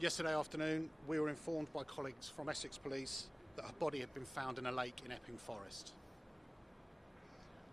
Yesterday afternoon, we were informed by colleagues from Essex Police that her body had been found in a lake in Epping Forest.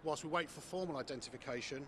Whilst we wait for formal identification,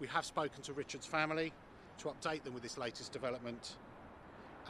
we have spoken to Richard's family to update them with this latest development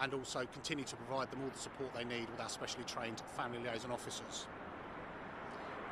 and also continue to provide them all the support they need with our specially trained family liaison officers.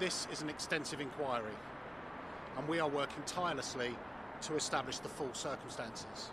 This is an extensive inquiry and we are working tirelessly to establish the full circumstances.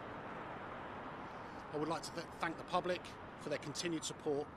I would like to th- thank the public for their continued support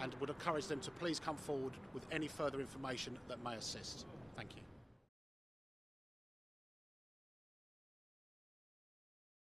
and would encourage them to please come forward with any further information that may assist. Thank you.